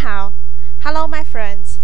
Anyhow, hello my friends.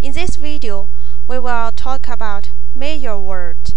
In this video, we will talk about measure word,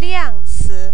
量词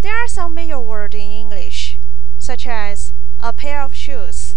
There are some measure words in English, such as a pair of shoes,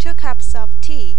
two cups of tea.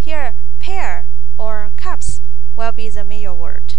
Here, pair or cups will be the measure word.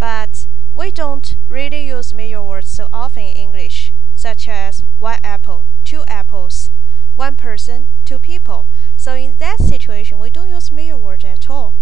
But we don't really use measure words so often in English, such as one apple, two apples, one person, two people. So in that situation, we don't use measure word at all.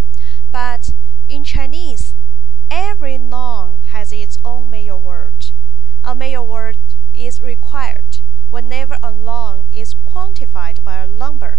But in Chinese, every noun has its own measure word. A measure word is required whenever a noun is quantified by a number.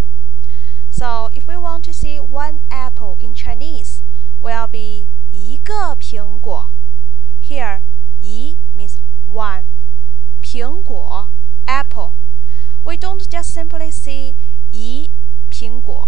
So if we want to see one apple in Chinese, will be 一个苹果. Here, 一 means one. 苹果, apple we don't just simply say 一苹果。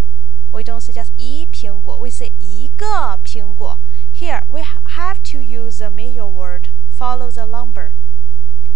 We don't say just 一苹果。We say 一个苹果。Here we have to use the measure word, follow the number.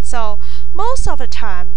So most of the time,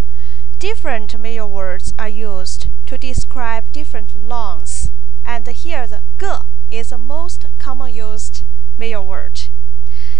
different measure words are used to describe different nouns. And here the 个 is the most common used measure word.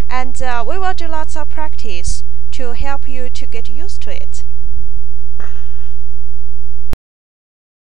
And uh, we will do lots of practice to help you to get used to it.